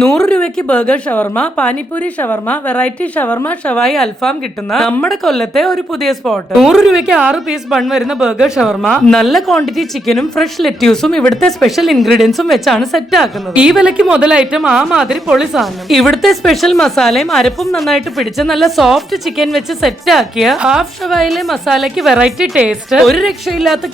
നൂറ് രൂപയ്ക്ക് burger shawarma panipuri shawarma variety shawarma ഷവായി അൽഫാം കിട്ടുന്ന നമ്മുടെ കൊല്ലത്തെ ഒരു പുതിയ സ്പോട്ട്. നൂറ് രൂപയ്ക്ക് ആറ് പീസ് ബൺ വരുന്ന ബർഗർ ഷവർമ നല്ല ക്വാണ്ടിറ്റി ചിക്കനും ഫ്രഷ് ലെറ്റ്യൂസും ഇവിടുത്തെ സ്പെഷ്യൽ ഇൻഗ്രീഡിയൻസും വെച്ചാണ് സെറ്റ് ആക്കുന്നത് ഈ വിലയ്ക്ക് മുതൽ ഐറ്റം ആ മാതിരി പൊളി സാധനം. ഇവിടുത്തെ സ്പെഷ്യൽ മസാലയും അരപ്പും നന്നായിട്ട് പിടിച്ച് നല്ല സോഫ്റ്റ് ചിക്കൻ വെച്ച് സെറ്റ് ആക്കിയ ഹാഫ് ഷവായിലെ മസാലയ്ക്ക് വെറൈറ്റി ടേസ്റ്റ് ഒരു രക്ഷയില്ലാത്ത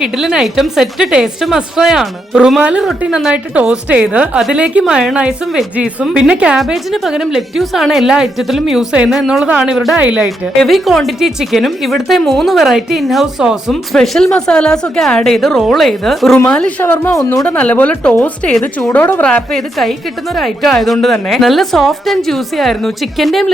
കിഡിലൻ ഐറ്റം സെറ്റ് ടേസ്റ്റ് മസ്റ്റായാണ്. റുമാൽ റൊട്ടി നന്നായിട്ട് ടോസ്റ്റ് ചെയ്ത് അതിലേക്ക് മയണൈസും വെജീസും പിന്നെ ക്യാബേജിന് പകരം ലെറ്റ്യൂസ് ആണ് എല്ലാ ഐറ്റത്തിലും യൂസ് ചെയ്യുന്നത് എന്നുള്ളതാണ് ഇവരുടെ ഹൈലൈറ്റ് ഹെവി ക്വാണ്ടിറ്റി ചിക്കനും ഇവിടുത്തെ മൂന്ന് വെറൈറ്റി ഇൻഹൌസ് സോസും സ്പെഷ്യൽ മസാലാസ് ഒക്കെ ആഡ് ചെയ്ത് റോൾ ചെയ്ത് റുമാലി ഷവർമ ഒന്നുകൂടെ നല്ലപോലെ ടോസ്റ്റ് ചെയ്ത് ചൂടോടെ റാപ്പ് ചെയ്ത് കൈ കിട്ടുന്ന ഒരു ഐറ്റം ആയതുകൊണ്ട് തന്നെ നല്ല സോഫ്റ്റ് ആൻഡ് ജ്യൂസി ആയിരുന്നു. ചിക്കന്റെയും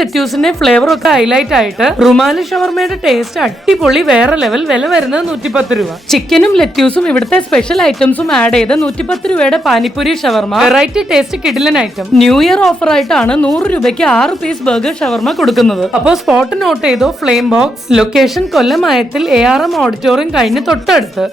ലെറ്റ്യൂസിന്റെയും ഫ്ലേവർ ഒക്കെ ഹൈലൈറ്റ് ആയിട്ട് റുമാലി ഷവർമയുടെ ടേസ്റ്റ് അടിപൊളി വേറെ ലെവൽ വില വരുന്നത് നൂറ്റിപ്പത്ത് രൂപ. ചിക്കനും ലെറ്റ്യൂസും ഇവിടുത്തെ സ്പെഷ്യൽ ഐറ്റംസും ആഡ് ചെയ്ത് നൂറ്റിപ്പത്ത് രൂപയുടെ പാനിപ്പൂരി ഷവർമ. വെറൈറ്റി ടേസ്റ്റ് കിഡിലൻ ഐറ്റം ന്യൂ ഇയർ ഓഫർ ആയിട്ടാണ് നൂറ് രൂപയ്ക്ക് ആറ് പീസ് ബർഗർ ഷവർമ കൊടുക്കുന്നത്. അപ്പോൾ സ്പോട്ട് നോട്ട് ചെയ്തോ ഫ്ലെയിം ബോക്സ് ലൊക്കേഷൻ കൊല്ലമായത്തിൽ എ ആർ എം ഓഡിറ്റോറിയം കഴിഞ്ഞ് തൊട്ടടുത്ത്.